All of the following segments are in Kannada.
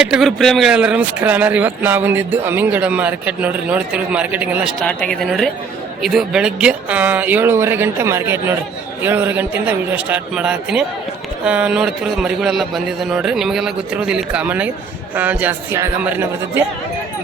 ಹಾಯ್ ಟಗರು ಪ್ರೇಮಿಗಳೆಲ್ಲ ನಮಸ್ಕಾರ. ಅಣ್ಣ ಇವತ್ತು ನಾವು ಬಂದಿದ್ದು ಅಮಿಂಗಡ ಮಾರ್ಕೆಟ್ ನೋಡ್ರಿ. ನೋಡ್ತಿರೋದು ಮಾರ್ಕೆಟಿಂಗ್ ಎಲ್ಲ ಸ್ಟಾರ್ಟ್ ಆಗಿದೆ ನೋಡ್ರಿ. ಇದು ಬೆಳಗ್ಗೆ ಏಳುವರೆ ಗಂಟೆ ಮಾರ್ಕೆಟ್ ನೋಡ್ರಿ. ಏಳುವರೆ ಗಂಟೆಯಿಂದ ವಿಡಿಯೋ ಸ್ಟಾರ್ಟ್ ಮಾಡತ್ತೀನಿ. ನೋಡ್ತಿರೋದು ಮರಿಗಳೆಲ್ಲ ಬಂದಿದೆ ನೋಡ್ರಿ. ನಿಮಗೆಲ್ಲ ಗೊತ್ತಿರೋದು ಇಲ್ಲಿ ಕಾಮನ್ ಆಗಿ ಜಾಸ್ತಿ ಅಳಗಂಬರಿನ ಬರ್ತೈತಿ.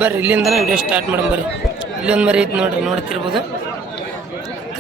ಬರ್ರಿ ಇಲ್ಲಿಂದನೇ ವಿಡಿಯೋ ಸ್ಟಾರ್ಟ್ ಮಾಡೋಣ ಬರ್ರಿ. ಇಲ್ಲೊಂದು ಮರಿ ಐತಿ ನೋಡ್ರಿ, ನೋಡ್ತಿರ್ಬೋದು.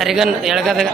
ಕರಿಗನ್ ಎಳಗದಾಗ.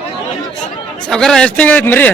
ಸಾವುಕಾರ, ಎಷ್ಟು ತಿಂಗಳೈತಿ ಮರಿ?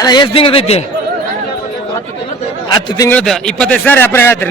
ಅಲ್ಲ, ಎಷ್ಟು ತಿಂಗಳೈತಿ ಹತ್ತು ತಿಂಗಳದ ಇಪ್ಪತ್ತೈದು ಸಾವಿರ ವ್ಯಾಪಾರ ಹೇಳ್ತಾರೆ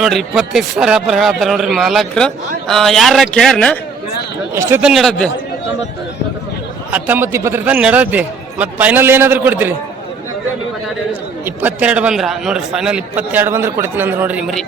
ನೋಡ್ರಿ, ಇಪ್ಪತ್ತೈದು ಸಾವಿರ ವ್ಯಾಪಾರ ಹೇಳ್ತಾರೆ ನೋಡ್ರಿ ಮಾಲಕರು. ಯಾರ ಕೇಳ್ಯಾರನ ಎಷ್ಟು ತನ ನಡದ್ದೆ ಹತ್ತೊಂಬತ್ತು ಇಪ್ಪತ್ತರ ತನ ನಡದ್ದೆ ಮತ್ತು ಫೈನಲ್ ಏನಾದ್ರು ಕೊಡ್ತೀರಿ? ಇಪ್ಪತ್ತೆರಡು ಬಂದ್ರ. ನೋಡ್ರಿ ಫೈನಲ್ ಇಪ್ಪತ್ತೆರಡು ಬಂದ್ರೆ ಕೊಡ್ತೀನಿ ಅಂದ್ರೆ ನೋಡ್ರಿ ಮರಿ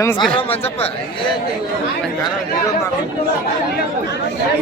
ನಮಸ್ಕಾರ.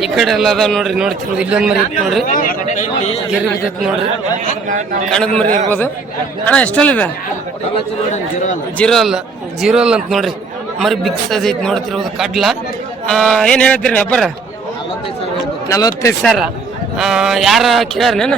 ಈ ಕಡೆ ಎಲ್ಲ ಅದಾವ ನೋಡ್ರಿ ನೋಡ್ತಿರೋದು ಇಲ್ಲೊಂದು ಮರಿ ಇತ್ತು ನೋಡ್ರಿ. ಗಿರಿ ಬಿದ್ದೈತಿ ನೋಡ್ರಿ. ಕಣದ ಮರಿ ಇರ್ಬೋದು. ಅಣ್ಣ ಎಷ್ಟಲ್ಲಿದೆ ಜೀರೋ ಅಲ್ಲ. ಜೀರೋ ಅಲ್ಲ ಅಂತ ನೋಡ್ರಿ. ಮರಿ ಬಿಗ್ ಸೈಜ್ ಐತಿ ನೋಡ್ತಿರ್ಬೋದು ಕಡ್ಲ. ಏನು ಹೇಳ್ತೀರಿ ವ್ಯಾಪಾರ ನಲವತ್ತೈದು ಸಾವಿರ. ಯಾರ ನೀನು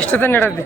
ಎಷ್ಟು ತನ ನಡದ್ದೆ?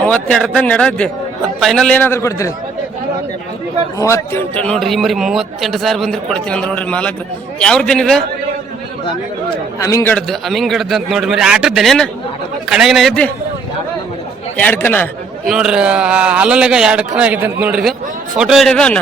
ಮೂವತ್ತೆರಡು ತನ ನಡದ್ದೆ. ಮತ್ತು ಫೈನಲ್ ಏನಾದ್ರು ಕೊಡ್ತೀರಿ? ಮೂವತ್ತೆಂಟು ನೋಡ್ರಿ, ಈ ಮರಿ ಮೂವತ್ತೆಂಟು ಸಾವಿರ ಬಂದ್ರೆ ಕೊಡ್ತೀನಿ ಅಂದ್ರೆ ನೋಡ್ರಿ ಮಾಲಕ್ರು ಯಾವ್ರದ್ದೇನಿದೆ ಅಮಿಂಗಡ್ದು ಅಮಿಂಗಡ್ದು ಅಂತ ನೋಡ್ರಿ ಮರಿ. ಆಟದ್ದೇನೇನ ಕಣಗಿನ ಐತಿ? ಎರಡು ಕಣ. ನೋಡ್ರಿ ಅಲ್ಲಲ್ಲಾಗ ಎರಡು ಕಣ ಆಗೈತೆ ಅಂತ ನೋಡ್ರಿ ಇದು. ಫೋಟೋ ಹಿಡಿಯದ ಅಣ್ಣ?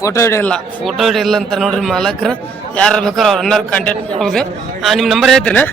ಫೋಟೋ ಹಿಡಿಯಲ್ಲ ಫೋಟೋ ಹಿಡಿಯಲ್ಲ ಅಂತ ನೋಡ್ರಿ ಮಾಲಕ್ರು. ಯಾರು ಬೇಕಾರು ಅವ್ರ ಅನ್ನಾರು ಕಾಂಟ್ಯಾಕ್ಟ್ ಮಾಡ್ಬೋದು. ನಿಮ್ಮ ನಂಬರ್ ಹೇಳ್ತೀರಣ್ಣ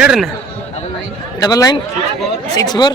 ಹೇಳ್ರಣ್ಣ. Double nine six four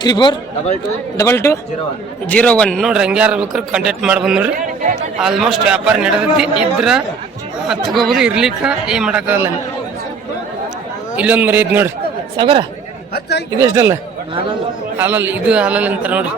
three four double two zero one. ನೋಡ್ರಿ ಹಂಗೆ ಯಾರು ಬೇಕಾದ್ರೆ ಕಾಂಟ್ಯಾಕ್ಟ್ ಮಾಡ್ಬೋದು ನೋಡ್ರಿ. ಆಲ್ಮೋಸ್ಟ್ ವ್ಯಾಪಾರ ನಡೆದೈತಿ. ಇದ್ರ ತಗೋಬೋದು ಇರ್ಲಿಕ್ಕೆ ಏನು ಮಾಡೋಕ್ಕಾಗಲ್ಲ ಇಲ್ಲೊಂದು ಮರಿ ಐತಿ ನೋಡ್ರಿ. ಸಾಗರ, ಇದು ಎಷ್ಟಲ್ಲ? ಹಾಲಲ್ಲಿ, ಇದು ಹಾಲಲ್ಲಿ ಅಂತ ನೋಡ್ರಿ.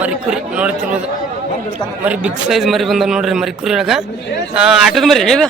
ಮರಿ ಕುರಿ ನೋಡ್ತಿರ್ಬೋದು. ಮರಿ ಬಿಗ್ ಸೈಜ್ ಮರಿ ಬಂದ ನೋಡ್ರಿ ಮರಿ ಕುರಿ ಒಳಗೆ ಆಟದ ಮರಿ, ಇದು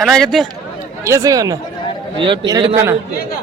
ಕನಾಗೈತಿ ಆಗೈತಿ ಏಸು ಅಣ್ಣ ಎರಡು ಕಣ.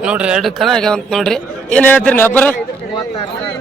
ನೋಡ್ರಿ ಎರಡು ಕಣ ಆಗ್ಯಾವಂತ ನೋಡ್ರಿ. ಏನು ಹೇಳ್ತೀರಿ ವ್ಯಾಪಾರ?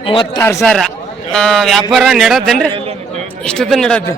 ಮೂವತ್ತಾರು ಸಾವಿರ. ವ್ಯಾಪಾರ ನೆಡತ್ತೇನ್ರಿ? ಎಷ್ಟು ತನ ನೆಡತ್ತೆ?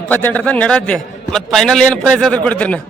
ಇಪ್ಪತ್ತೆಂಟರ ತನ ನೆಡತ್ತೆ. ಮತ್ತು ಫೈನಲ್ ಏನು ಪ್ರೈಸ್ ಆದ್ರೆ ಕೊಡ್ತೀರಿ ನಾ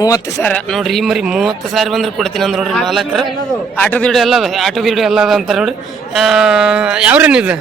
ಮೂವತ್ತು ಸಾವಿರ. ನೋಡ್ರಿ ಈ ಮರಿ ಮೂವತ್ತು ಸಾವಿರ ಬಂದ್ರೆ ಕೊಡ್ತೀನಿ ಅಂದ್ರೆ ನೋಡ್ರಿ ಮಾಲಕರು. ಆಟೋದ ಹಿಡಿಯೋ ಎಲ್ಲ ಅದ ಆಟೋದ ಹಿಡಿಯೋ ಎಲ್ಲ ಅದ ಅಂತ ನೋಡ್ರಿ. ಯಾವ್ರೇನಿದೆ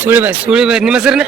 ಸುಳಿಬಾಯ್ ಸುಳಿಬಾಯ್. ನಿಮ್ಮ ಹೆಸರನ್ನ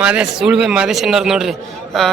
ಮಾದೇಶ್ ಉಳ್ಬೆ ಮಾದೇಶ್ ಅನ್ನೋರು ನೋಡ್ರಿ.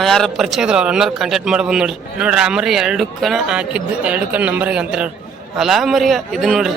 ಯಾರ ಪರಿಚಯ ಇದ್ರು ಅವ್ರು ಅನ್ನೋರು ಕಾಂಟ್ಯಾಕ್ಟ್ ಮಾಡ್ಬೋದು ನೋಡ್ರಿ. ನೋಡ್ರಿ ಆ ಮರಿ ಎರಡು ಕಣ ಹಾಕಿದ್ದು ಎರಡು ಕಣ ನಂಬರಿಗೆ ಅಂತಾರೆ ಅವ್ರು. ಅಲ್ಲ ಮರಿ ಇದು ನೋಡ್ರಿ.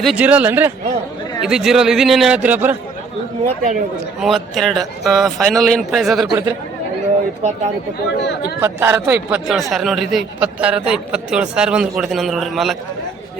ಇದು ಜೀರೋಲ್ ಅನ್ರಿ ಇದು ಜೀರೋಲ್ ಇದನ್ನೇನು ಹೇಳ್ತೀರಪ್ಪ ಮೂವತ್ತೆರಡು ಫೈನಲ್ ಏನು ಪ್ರೈಸ್ ಆದ್ರೆ ಕೊಡ್ತೀರಿ? ಇಪ್ಪತ್ತಾರು ಅಥವಾ ಇಪ್ಪತ್ತೇಳು ಸಾವಿರ ನೋಡ್ರಿ ಇದು ಇಪ್ಪತ್ತಾರು ಅಥವಾ ಇಪ್ಪತ್ತೇಳು ಸಾವಿರ ಬಂದ್ರೆ ಕೊಡ್ತೀನಿ ಅಂದ್ರೆ ನೋಡ್ರಿ ಮಾಲಕ್.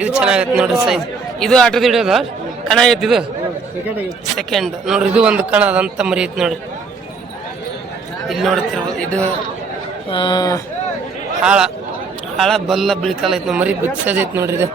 ಇದು ಚೆನ್ನಾಗೈತೆ ನೋಡ್ರಿ ಸೈಜ್ ಇದು ಆಟೋದ ಹಿಡಿಯೋದ ಕಣ ಐತಿ ಇದು? ಸೆಕೆಂಡ್ ನೋಡ್ರಿ ಇದು ಒಂದು ಕಣ ಅದಂತ ಮರಿ ಐತಿ ನೋಡ್ರಿ. ಇಲ್ಲಿ ನೋಡ್ತಿರ್ಬೋದು ಇದು ಹಾಳ. ಹಾಳ ಬಲ್ಲ ಬಿಳಿಕಾಲ ಐತೆ ಮರಿ ಸೈಜ್ ನೋಡ್ರಿ ಇದು.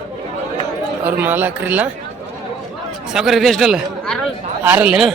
ಅವ್ರ ಮಾಲಕ್ರಿಲ್ಲ. ಸಾವುಕಾರ ಇದು ಎಷ್ಟಲ್ಲ? ಆರಲ್ಲೇನ?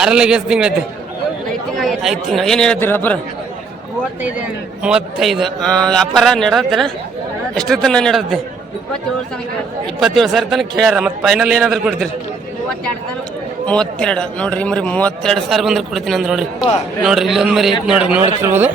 ಆರಲ್ಲಿಗೆ ಎಷ್ಟು ತಿಂಗಳೈತೆ ಐದು ತಿಂಗಳು. ಏನು ಹೇಳ್ತೀರಿ ವ್ಯಾಪಾರ ಮೂವತ್ತೈದು. ಆ, ವ್ಯಾಪಾರ ನೆಡತ್ತೇನ ಎಷ್ಟು ತನ ನೆಡತ್ತೆ ಇಪ್ಪತ್ತೇಳು ಸಾವಿರ ತನಕ ಕೇಳ್ಯಾರ ಮತ್ತು ಫೈನಲ್ ಏನಾದ್ರು ಕೊಡ್ತೀರಿ? ಮೂವತ್ತೆರಡು ನೋಡ್ರಿ ಮರಿ ಮೂವತ್ತೆರಡು ಸಾವಿರ ಬಂದ್ರೆ ಕೊಡ್ತೀನಿ ಅಂದ್ರೆ ನೋಡ್ರಿ. ನೋಡ್ರಿ ಇಲ್ಲೊಂದು ಮರಿ ಐತೆ ನೋಡ್ರಿ ನೋಡ್ತಿರ್ಬೋದು.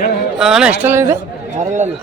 ಅಣ್ಣ ಎಷ್ಟಲ್ಲ ಇದು?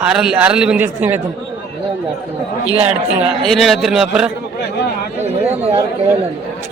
ಆರಲ್ಲಿ ಆರಲ್ಲಿ ಬಂದು ಎಷ್ಟು ತಿಂಗಳು ಈಗ ಎರಡು ತಿಂಗಳ. ಏನು ಹೇಳ್ತೀರಿ ನೀವು ವ್ಯಾಪಾರ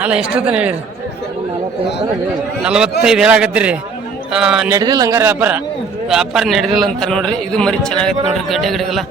ಅಲ್ಲ ಎಷ್ಟು ತನ ಹೇಳಿರಿ? ನಲವತ್ತೈದು ಹೇಳಾಕತ್ತೀರಿ. ನಡೆದಿಲ್ಲ ಹಂಗಾರೆ ವ್ಯಾಪಾರ. ವ್ಯಾಪಾರ ನಡೆದಿಲ್ಲ ಅಂತಾರೆ ನೋಡ್ರಿ. ಇದು ಮರಿ ಚೆನ್ನಾಗೈತೆ ನೋಡ್ರಿ ಗಡ್ಡೆ ಗಡ್ಡೆಗೆಲ್ಲ.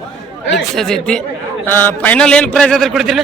ಬಿಗ್ ಸೈಜ್ ಐತಿ ಫೈನಲ್ ಏನು ಪ್ರೈಸ್ ಆದ್ರೆ ಕೊಡ್ತೀನಿ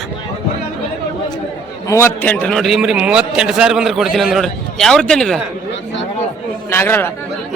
ಮೂವತ್ತೆಂಟು ನೋಡ್ರಿ, ಇಮ್ರಿ ಮರಿ ಮೂವತ್ತೆಂಟು ಸಾವಿರ ಬಂದ್ರೆ ಕೊಡ್ತೀನಿ ಅಂದ್ರೆ ನೋಡ್ರಿ. ಯಾವ್ರದ್ದೇನಿದ ನಾಗರಾಳ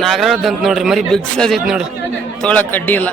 ನಾಗರ ಅಂತ ನೋಡ್ರಿ, ಮರಿ ಬಿಗ್ ಸೈಜ್ ಐತಿ ನೋಡ್ರಿ. ತೋಳಕ್ ಅಡ್ಡಿ ಇಲ್ಲ.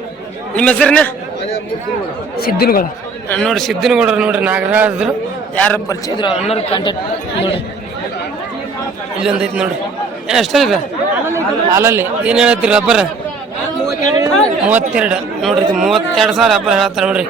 ನಿಮ್ಮ ಹೆಸರನ್ನ ಸಿದ್ದನಗೌಡ ನೋಡ್ರಿ ಸಿದ್ದನಗೌಡ್ರ ನೋಡ್ರಿ ನಾಗರಾಳದ್ರು ಯಾರ ಪರಿಚಯ ಇದ್ರು ಅನ್ನೋರು ಕಾಂಟ್ಯಾಕ್ಟ್ ನೋಡ್ರಿ. ಇಲ್ಲೊಂದೈತಿ ನೋಡ್ರಿ. ಏನು ಎಷ್ಟಿದೆ ಹಾಲಲ್ಲಿ. ಏನು ಹೇಳತ್ತೀರಿ ವ್ಯಾಪಾರ ಮೂವತ್ತೆರಡು. ನೋಡ್ರಿ ಇದು ಮೂವತ್ತೆರಡು ಸಾವಿರ ವ್ಯಾಪಾರ ಹೇಳ್ತಾರೆ ನೋಡ್ರಿ.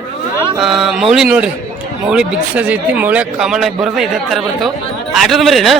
ಮೌಳಿ ನೋಡ್ರಿ. ಮೌಳಿ ಬಿಗ್ ಸೈಜ್ ಐತಿ, ಮೌಳಿ ಕಾಮನ್ ಆಗಿ ಬರೋದು ಇದೇ ಥರ ಬರ್ತಾವೆ. ಆಟದ ಮರಿನಾ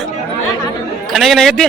ಕಣಗೇನಾಗೈತಿ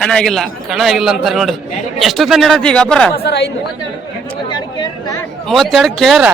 ಕಣ ಆಗಿಲ್ಲ ಕಣ ಆಗಿಲ್ಲ ಅಂತಾರೆ ನೋಡ್ರಿ. ಎಷ್ಟು ತಾನೆ ಹೇಳತ್ತಿ ಈಗ ವ್ಯಾಪಾರ ಮೂವತ್ತೆರಡು ಕೇರ?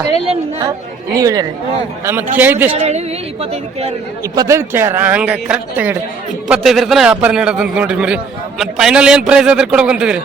ನೀವು ಹೇಳಿರಿ. ಮತ್ತೆ ಕೇಳಿದ್ದೆಷ್ಟು ಇಪ್ಪತ್ತೈದು ಕೇರ. ಹಂಗೆ ಕರೆಕ್ಟ್ ಹೇಳಿ ಇಪ್ಪತ್ತೈದರ ತನಕ ವ್ಯಾಪಾರ ನೀಡೋದಂತ ನೋಡ್ರಿ ಮರಿ. ಮತ್ತೆ ಫೈನಲ್ ಏನು ಪ್ರೈಸ್ ಆದ್ರೆ ಕೊಡ್ಬೇಕಂತಿದ್ರಿ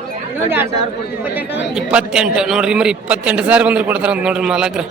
ಇಪ್ಪತ್ತೆಂಟು. ನೋಡ್ರಿ ಮರಿ ಇಪ್ಪತ್ತೆಂಟು ಸಾವಿರ ಬಂದ್ರೆ ಕೊಡ್ತಾರಂತ ನೋಡ್ರಿ ಮಾಲಕ್ರ.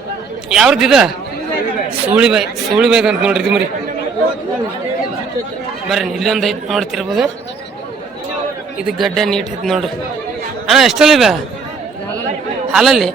ಯಾವ್ದಿದ ಸೂಳಿ ಸೂಳಿಬಾಯಿ ಅಂತ ನೋಡ್ರಿ ಇದು ಮರಿ. ಬರ್ರಿ, ಇಲ್ಲೊಂದು ಐತೆ ನೋಡ್ತಿರ್ಬೋದು ಇದು ಗಡ್ಡ ನೀಟ್ ಐತೆ ನೋಡ್ರಿ. ಅಣ್ಣ, ಎಷ್ಟಲ್ಲ ಇದೆ? ಹಾಲಲ್ಲಿ?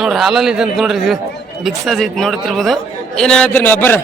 ನೋಡ್ರಿ, ಹಾಲಲ್ಲಿ ಇದೆ ಅಂತ ನೋಡ್ರಿ ಇದು. ಬಿಗ್ ಸೈಜ್ ಐತಿ ನೋಡ್ತಿರ್ಬೋದು ಏನು ಹೇಳ್ತೀರಿ ನೀವು ಒಬ್ಬರ?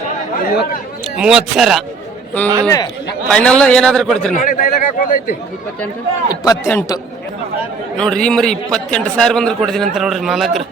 ಮೂವತ್ತು ಸಾವಿರ. ಫೈನಲ್ ಏನಾದ್ರೂ ಕೊಡ್ತೀರಿ ಇಪ್ಪತ್ತೆಂಟು. ನೋಡ್ರಿ, ಈ ಮರಿ ಇಪ್ಪತ್ತೆಂಟು ಸಾವಿರ ಬಂದ್ರೆ ಕೊಡ್ತೀನಿ ಅಂತ ನೋಡ್ರಿ ಮಾಲಕರು.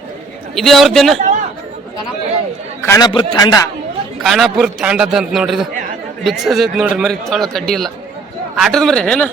ಇದು ಅವ್ರದ್ದೇನ ಖಾನಾಪುರ ತಾಂಡ. ಖಾನಾಪುರ ತಾಂಡದ ಅಂತ ನೋಡ್ರಿ ಇದು. ಐತೆ ಐತಿ ನೋಡ್ರಿ ಮರಿ, ತೋಳ ಕಡ್ಡಿ ಇಲ್ಲ. ಆಟದ ಮರಿ ಏನ?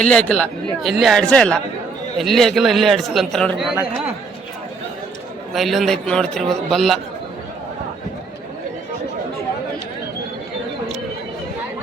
ಎಲ್ಲಿ ಹಾಕಿಲ್ಲ? ಎಲ್ಲಿ ಆಡ್ಸೇ ಇಲ್ಲ. ಎಲ್ಲಿ ಹಾಕಿಲ್ಲ, ಎಲ್ಲಿ ಆಡ್ಸಿಲ್ಲ ಅಂತ ನೋಡ್ರಿ ಮಾಲಕ ಇಲ್ಲೊಂದು ಐತಿ ನೋಡ್ತಿರ್ಬೋದು, ಬಲ್ಲ.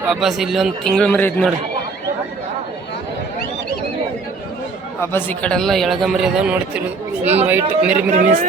ವಾಪಸ್ ಇಲ್ಲೊಂದು ತಿಂಗಳು ಮರಿ ಐತಿ ನೋಡ್ರಿ. ವಾಪಸ್ ಈ ಕಡೆ ಎಲ್ಲ ಎಳಗಮರಿ ಅದ ಅದಾವ ನೋಡ್ತಿರ್ಬೋದು ಫುಲ್ ವೈಟ್ ಮಿರಿ ಮಿರಿ ಮೀನ್ಸ್.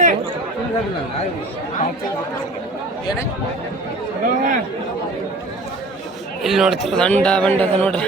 ಇಲ್ಲಿ ನೋಡ್ತಿರೋದು ದಂಡ ಬಂಡ ಅದ ನೋಡ್ರಿ.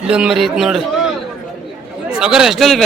ಇಲ್ಲೊಂದು ಮರಿ ಐತಿ ನೋಡ್ರಿ. ಸೌಕರ್ಯ ಎಷ್ಟಲ್ಲಿ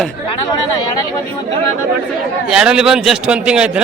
ಎರಡಲ್ಲಿ ಬಂದು ಜಸ್ಟ್ ಒಂದು ತಿಂಗಳು ಆಯ್ತು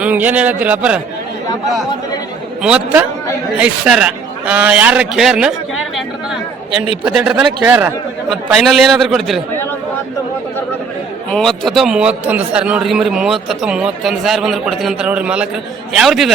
ಹ್ಞೂ ಏನು ಹೇಳತ್ತೀರಿ ಅಪ್ಪರ ಮೂವತ್ತ? ಐದು ಸಾವಿರ. ಯಾರ ಕೇಳ್ಯಾರನ ಎಂಟು ಇಪ್ಪತ್ತೆಂಟರ ತನಕ ಕೇಳ್ಯಾರ ಮತ್ತು ಫೈನಲ್ ಏನಾದ್ರು ಕೊಡ್ತೀರಿ? ಮೂವತ್ತು ಅಥವಾ ಮೂವತ್ತೊಂದು ಸಾವಿರ ನೋಡ್ರಿ ಮರಿ ಮೂವತ್ತು ಅಥವಾ ಮೂವತ್ತೊಂದು ಸಾವಿರ ಬಂದ್ರೆ ಕೊಡ್ತೀನಿ ಅಂತ ನೋಡ್ರಿ ಮಾಲಕರು. ಯಾವ್ದಿದ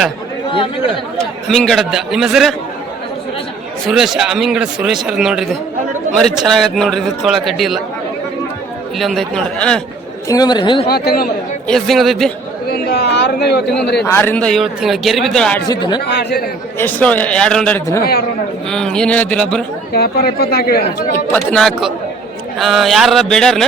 ಅಮಿಂಗಡದ್ದ ನಿಮ್ಮ ಹೆಸರು? ಸುರೇಶ. ಅಮಿಂಗಡ ಸುರೇಶ್ ಅವ್ರದ್ದು ನೋಡ್ರಿ ಇದು. ಮರಿ ಚೆನ್ನಾಗೈತೆ ನೋಡ್ರಿ ಇದು ತೋಳ ಕಡ್ಡಿ ಇಲ್ಲ ಇಲ್ಲಿ ಒಂದು ಐತಿ ನೋಡ್ರಿ. ಹಾಂ ತಿಂಗಳು ಮರಿ. ಎಷ್ಟು ತಿಂಗಳು ಐತಿ? ಆರರಿಂದ ಏಳು ತಿಂಗಳು ಆರರಿಂದ ಏಳು ತಿಂಗಳು. ಗೆರಿ ಬಿದ್ದ ಆಡಿಸಿದ್ದನ? ಎಷ್ಟು ಎರಡು ರೌಂಡ್ ಆಡಿದ್ದನ ಹ್ಞೂ ಏನು ಹೇಳ್ತೀರ ಒಬ್ಬರು ವ್ಯಾಪಾರ ಇಪ್ಪತ್ನಾಲ್ಕು ಹೇಳ ಇಪ್ಪತ್ನಾಲ್ಕು. ಯಾರ ಬೇಡರ್ನ?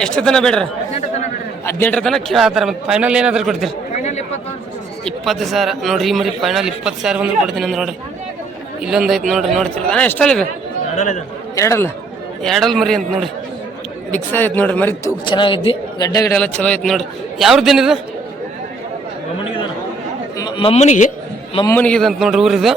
ಎಷ್ಟು ತನ ಬೇಡ್ರ? ಹದಿನೆಂಟರ ತನ ಕೇಳತ್ತಾರ ಮತ್ತೆ ಫೈನಲ್ ಏನಾದ್ರು ಕೊಡ್ತೀರಿ? ಇಪ್ಪತ್ತು ಸಾವಿರ ನೋಡ್ರಿ ಈ ಮರಿ ಫೈನಲ್ ಇಪ್ಪತ್ತು ಸಾವಿರ ಬಂದ್ರೆ ಕೊಡ್ತೀನಿ ಅಂದ್ರೆ ನೋಡ್ರಿ. ಇಲ್ಲೊಂದು ಐತೆ ನೋಡ್ರಿ ನೋಡ್ತಿರ ಅಣ್ಣ ಎಷ್ಟಲ್ಲಿದೆ ಎರಡಲ್ಲ. ಎರಡಲ್ಲ ಮರಿ ಅಂತ ನೋಡ್ರಿ. ಬಿಕ್ಸ್ ಆಯ್ತು ಐತೆ ನೋಡ್ರಿ. ಮರಿ ತೂಕ ಚೆನ್ನಾಗೈತಿ. ಗಡ್ಡೆ ಗಿಡ ಎಲ್ಲ ಚಲೋ ಐತೆ ನೋಡ್ರಿ. ಯಾವ್ದು ಮ- ಮಮ್ಮನಿಗೆ ಮಮ್ಮನಿಗೆ? ಇದಂತ ಅಂತ ನೋಡ್ರಿ ಊರಿದು.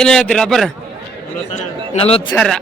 ಏನು ಹೇಳ್ತೀರಿ ಅಬ್ಬರ ನಲ್ವತ್ತು ಸಾವಿರ.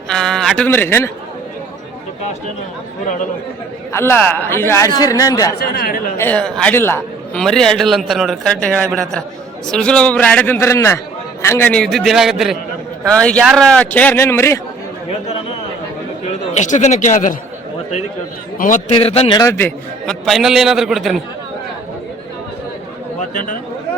ಆಟದ ಮರಿ ಏನು ಅಲ್ಲ ಈಗ ಆಡ್ಸಿರಿ ನಂದ ಆಡಿಲ್ಲ. ಮರಿ ಆಡಿಲ್ಲ ಅಂತ ನೋಡ್ರಿ ಕರೆಕ್ಟ್ ಹೇಳಿಬಿಡತ್ರ ಸುಳ್ ಸುಳ್ಳು ಒಬ್ಬರು ಆಡೈತಂತಾರನ್ನ ಹಂಗ ನೀವು ಇದ್ದಿದ್ದು ಹೇಳಾಗತ್ತೀರಿ ಈಗ ಯಾರ ಕೇಳ್ಯಾರ ನೇನು ಮರಿ? ಎಷ್ಟು ತನಕ ಕೇಳತ್ತಾರ ಮೂವತ್ತೈದರ ತನಕ ನಡೆದೈತಿ. ಮತ್ತು ಫೈನಲ್ ಏನಾದ್ರು ಕೊಡ್ತೀರಿ?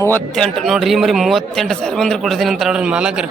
ಮೂವತ್ತೆಂಟು? ನೋಡ್ರಿ ಮರಿ ಮೂವತ್ತೆಂಟು ಸಾವಿರ ಬಂದ್ರೆ ಕೊಡ್ತೀನಿ ಅಂತ ನೋಡ್ರಿ ಮಾಲಕರು.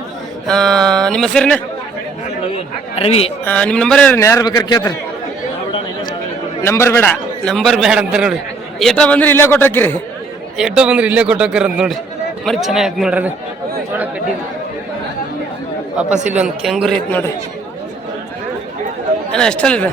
ನಿಮ್ಮ ಹೆಸರಿನ? ರವಿ. ನಿಮ್ಮ ನಂಬರ್ ಯಾರು? ಯಾರು ಬೇಕಾದ್ರೆ ಕೇಳ್ತಾರೆ. ನಂಬರ್ ಬೇಡ. ನಂಬರ್ ಬೇಡ ಅಂತ ನೋಡ್ರಿ. ಏಟೋ ಬಂದ್ರೆ ಇಲ್ಲೇ ಕೊಟ್ಟೋಕಿರಿ ಏಟೋ ಬಂದ್ರೆ ಇಲ್ಲೇ ಕೊಟ್ಟೋಕಿರ ಅಂತ ನೋಡ್ರಿ. ಮರಿ ಚೆನ್ನಾಗೈತೆ ನೋಡ್ರಿ. ವಾಪಸ್ ಇಲ್ಲಿ ಒಂದು ಕೆಂಗುರಿ ಐತೆ ನೋಡ್ರಿ. ಅಣ್ಣ ಎಷ್ಟಲ್ಲಿದೆ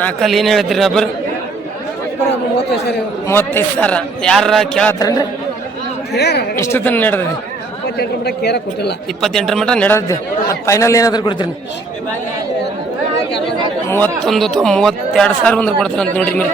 ನಾಲ್ಕಲ್ಲಿ ಏನು ಹೇಳ್ತೀರಿ ಒಬ್ಬರು ಮೂವತ್ತೈದು ಸಾವಿರ ಯಾರ ಕೇಳತ್ತಾರೇನ್ರಿ ಎಷ್ಟು ತನಕ ನಡೆದಿದೆ? ಇಪ್ಪತ್ತೆಂಟರ ಮಟ್ಟ ಕೇರ ಕೊಟ್ಟಿಲ್ಲ. ಇಪ್ಪತ್ತೆಂಟರ ಮಟ್ಟ ನಡೆದಿದೆ. ಮತ್ತು ಫೈನಲ್ ಏನಾದ್ರು ಕೊಡ್ತೀರಿ? ಮೂವತ್ತೊಂದು ಅಥವಾ ಮೂವತ್ತೆರಡು ಸಾವಿರ ಬಂದ್ರೆ ಕೊಡ್ತಾರೆ ಅಂತ ನೋಡ್ರಿ ಮರಿ.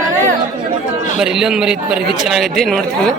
ಬರ್ರಿ ಇಲ್ಲೊಂದು ಮರಿ ಐತಿ ಬರ್ರಿ ಇದು ಚೆನ್ನಾಗೈತಿ ನೋಡ್ತೀವಿ.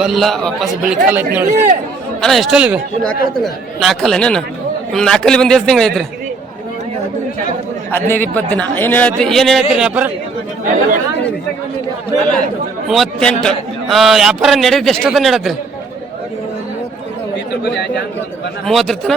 ಬಲ್ಲ ವಾಪಸ್ ಬಿಳಿಕಾಲ ಐತಿ ನೋಡ್ರಿ. ಅಣ್ಣ ಎಷ್ಟಲ್ಲಿದೆ ನಾಲ್ಕಲ್ಲ ಏನೇನು? ನಾಲ್ಕಲ್ಲಿ ಬಂದು ಎಷ್ಟು ತಿಂಗಳು ಐತ್ರಿ? ಹದಿನೈದು ಇಪ್ಪತ್ತು ದಿನ. ಏನು ಹೇಳತ್ತಿ ಏನು ಹೇಳತ್ತೀರಿ ವ್ಯಾಪಾರ? ಮೂವತ್ತೆಂಟು. ವ್ಯಾಪಾರ ಎಷ್ಟು ಅದ ನಡೆದ್ರಿ? ಮೂವತ್ತರ ತನ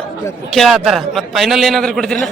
ಕೇಳತ್ತಾರ ಮತ್ತು ಫೈನಲ್ ಏನಾದ್ರು ಕೊಡ್ತೀರಿ?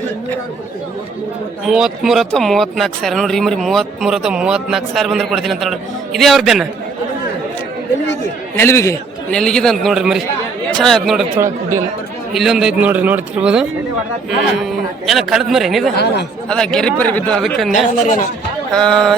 ಮೂವತ್ತ್ಮೂರು ಅಥವಾ ಮೂವತ್ತ್ನಾಲ್ಕು ಸಾವಿರ. ನೋಡ್ರಿ ಮರಿ ಮೂವತ್ತ್ಮೂರು ಅಥವಾ ಮೂವತ್ತ್ನಾಲ್ಕು ಸಾವಿರ ಬಂದ್ರೆ ಕೊಡ್ತೀನಿ ಅಂತ ನೋಡ್ರಿ. ಇದೇ ಅವ್ರದ್ದೇನ? ನೆಲವಿಗೆ ನೆಲಗಿದ ಅಂತ ನೋಡ್ರಿ ಮರಿ. ಚೆನ್ನಾಗಿತ್ತು ನೋಡ್ರಿ ತೊಳ ಕುಡ್ಡಿಲ್ಲ ಇಲ್ಲೊಂದು ಐತೆ ನೋಡ್ರಿ, ನೋಡ್ತಿರ್ಬೋದು. ಏನ ಕಣದ ಮರಿ ಏನಿದೆ? ಅದ ಗೆರಿ ಪರಿ ಬಿದ್ದು ಅದಕ್ಕೆ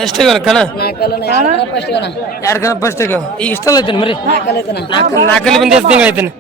ಎಷ್ಟಾಗ್ಯಾವ ಕಣ ಎರಡು ಕಣ? ಫಸ್ಟ್ ಆಗ್ಯಾವ ಈಗ ಇಷ್ಟಲ್ಲ ಐತೇನೆ ಮರಿ? ನಾಲ್ಕು ನಾಲ್ಕಲ್ಲಿ ಬಂದು ಎಷ್ಟು ತಿಂಗಳು ಐತೇನೆ?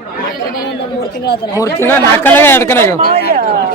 ಮೂರು ತಿಂಗಳ ನಾಲ್ಕಲ್ಲಾಗ ಎರಡು ಕಣ ಆಗ್ಯಾವ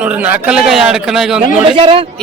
ನೋಡ್ರಿ ನಾಲ್ಕಲ್ಲಾಗ ಎರಡು ಕಣ ಆಗ್ಯಾವ ನೋಡಿ.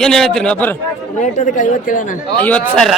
ಏನು ಹೇಳ್ತೀರಿ ವ್ಯಾಪಾರ ಐವತ್ತು ಸಾವಿರ.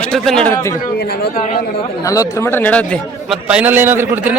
ಎಷ್ಟು ತನ ನಡೆದೈತಿ ಈಗ? ಈಗ ನಲ್ವತ್ತು ಮಟ್ಟ ನಲ್ವತ್ತು ನಲ್ವತ್ತರ ಮಟ್ಟ ನಡೆದೈತಿ. ಮತ್ತು ಫೈನಲ್ ಏನಾದ್ರು ಕೊಡ್ತೀರಿ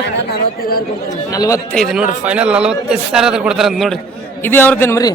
ನಲ್ವತ್ತೈದು ನೋಡ್ರಿ ಫೈನಲ್ ನಲ್ವತ್ತೈದು ಸಾವಿರ ಆದ್ರೆ ಕೊಡ್ತಾರಂತ ನೋಡ್ರಿ. ಇದು ಯಾವ್ರದ್ದೇನು ಮರಿ?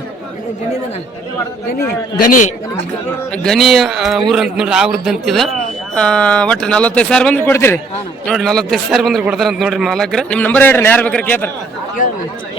ಗನಿ? ಗನಿ. ಊರಂತ ನೋಡ್ರಿ, ಆ ಅಂತಿದ ಒಟ್ಟು ನಲ್ವತ್ತೈದು ಸಾವಿರ ಬಂದ್ರೆ ಕೊಡ್ತೀರಿ? ನೋಡ್ರಿ, ನಲ್ವತ್ತೈದು ಸಾವಿರ ಬಂದ್ರೆ ಕೊಡ್ತಾರಂತ ನೋಡ್ರಿ ಮಾಲಕ್ರ. ನಿಮ್ಮ ನಂಬರ್ ಹೇಳ್ರಿ, ಯಾರು ಬೇಕಾರೆ ಕೇಳ್ತಾರ.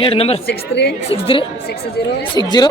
ಹೇಳ್ರಿ number six three six three six zero six zero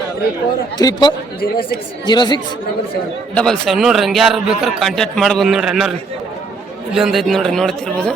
three four zero six zero six double seven ನೋಡ್ರಿ, ಹಂಗೆ ಯಾರು ಬೇಕಾದ್ರೆ ಕಾಂಟ್ಯಾಕ್ಟ್ ಮಾಡ್ಬೋದು ನೋಡ್ರಿ ಅಣ್ಣವ್ರಿ ಇಲ್ಲೊಂದು ನೋಡ್ರಿ, ನೋಡ್ತಿರ್ಬೋದು.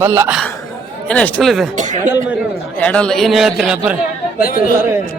ಬಲ್ಲ. ಏನ ಎಷ್ಟು ಇದು? ಎರಡಲ್ಲ, ಏನು ಹೇಳ್ತೀರಿ ಅಪ್ಪರ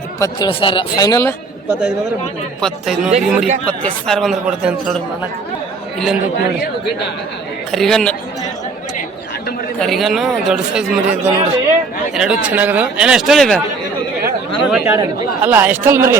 ಇಪ್ಪತ್ತೇಳು ಸಾವಿರ ಫೈನಲ್ ಇಪ್ಪತ್ತೈದು ನೋಡಿ ಮರಿ ಇಪ್ಪತ್ತೈದು ಸಾವಿರ ಬಂದ್ರೆ ಕೊಡ್ತೀನಿ ಅಂತ ನೋಡ್ರಿ ಮಲಕ್. ಇಲ್ಲೊಂದು ನೋಡ್ರಿ. ಕರಿಗನ್ನ ಕರಿಗನ್ನು ದೊಡ್ಡ ಸೈಜ್ ಮರಿ ಅದ ನೋಡ್ರಿ. ಎರಡು ಚೆನ್ನಾಗದ. ಏನ ಎಷ್ಟಲ್ಲ ಇದೆ? ಅಲ್ಲ ಎಷ್ಟಲ್ ಮರಿ?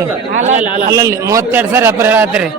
ಅಲ್ಲಲ್ಲಿ, ಮೂವತ್ತೆರಡು ಸಾವಿರ ವ್ಯಾಪಾರ ಹೇಳತ್ತೀರಿ.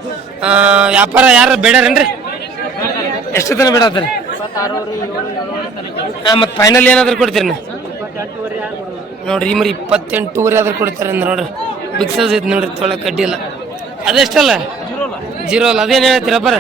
ವ್ಯಾಪಾರ ಯಾರು ಬೇಡರೇನ್ರಿ? ಎಷ್ಟು ತನ ಬಿಡತ್ತೀರಿ? ಹಾಂ, ಮತ್ತು ಫೈನಲ್ ಏನಾದ್ರು ಕೊಡ್ತೀರಿ ನೋಡ್ರಿ, ಈ ಮರಿ ಇಪ್ಪತ್ತೆಂಟೂವರೆ ಆದ್ರೂ ಕೊಡ್ತಾರೆ ಅಂದ್ರೆ ನೋಡ್ರಿ. ಬಿಗ್ ಸೈಜ್ ಐತೆ ನೋಡ್ರಿ ತೊಳೆ ಕಡ್ಡಿ ಇಲ್ಲ. ಅದೆಷ್ಟಲ್ಲ? ಜೀರೋ ಅಲ್ಲ. ಅದೇನು ಹೇಳ್ತೀರ ಬರ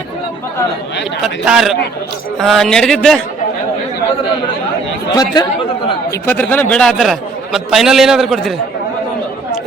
ಇಪ್ಪತ್ತಾರು. ನಡೆದಿದ್ದ? ಇಪ್ಪತ್ತು? ಇಪ್ಪತ್ತರ ತನಕ ಬೇಡ ಆತರ. ಮತ್ತೆ ಫೈನಲ್ ಏನಾದ್ರು ಕೊಡ್ತೀರಿ?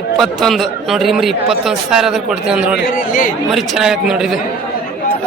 ಇಪ್ಪತ್ತೊಂದು. ನೋಡ್ರಿ ಮರಿ ಇಪ್ಪತ್ತೊಂದು ಸಾವಿರ ಆದ್ರೂ ಕೊಡ್ತೀನಿ ಅಂದ್ರೆ ನೋಡ್ರಿ. ಮರಿ ಚೆನ್ನಾಗೈತೆ ನೋಡ್ರಿ ಇದು.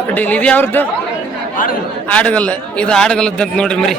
ಕಡ್ಡಿ ಇಲ್ಲ. ಇದು ಯಾವ್ದು ಆಡುಗಲ್ಲ. ಇದು ಆಡುಗಲ್ಲದಂತ ನೋಡ್ರಿ ಮರಿ.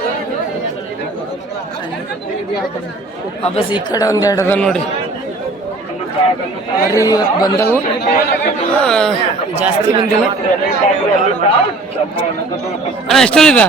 ವಾಪಸ್ ಈ ಕಡೆ ಒಂದು ಎರಡು ಅದ ನೋಡಿ ಮರಿ ಇವತ್ತು ಬಂದವು. ಜಾಸ್ತಿ ಬಂದಿಲ್ಲ. ಅಣ್ಣ ಎಷ್ಟಲ್ಲಿದ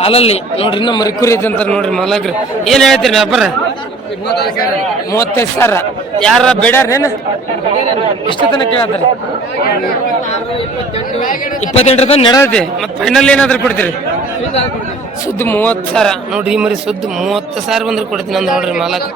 ಹಾಲಲ್ಲಿ ನೋಡ್ರಿ ಇನ್ನ ಮರಿ ಕುರಿ ಐತೆ ಅಂತಾರೆ ನೋಡ್ರಿ ಮಲಗ್ರಿ ಏನ್ ಹೇಳ್ತೀರಿ ವ್ಯಾಪಾರ ಮೂವತ್ತೈದು ಸಾವಿರ. ಯಾರ ಬೇಡಾರೇನ ಎಷ್ಟು ತನಕ ಕೇಳತ್ತಾರೆ? ಇಪ್ಪತ್ತೆಂಟರ ತನಕ ನಡೆದೈತಿ. ಮತ್ತೆ ಫೈನಲ್ ಏನಾದ್ರು ಕೊಡ್ತೀರಿ? ಸುದ್ದಿ ಮೂವತ್ತು ಸಾವಿರ. ನೋಡ್ರಿ ಈ ಮರಿ ಸುದ್ದಿ ಮೂವತ್ತು ಸಾವಿರ ಬಂದ್ರೆ ಕೊಡ್ತೀನಿ ಅಂದ್ರೆ ನೋಡ್ರಿ ಮಾಲಕ್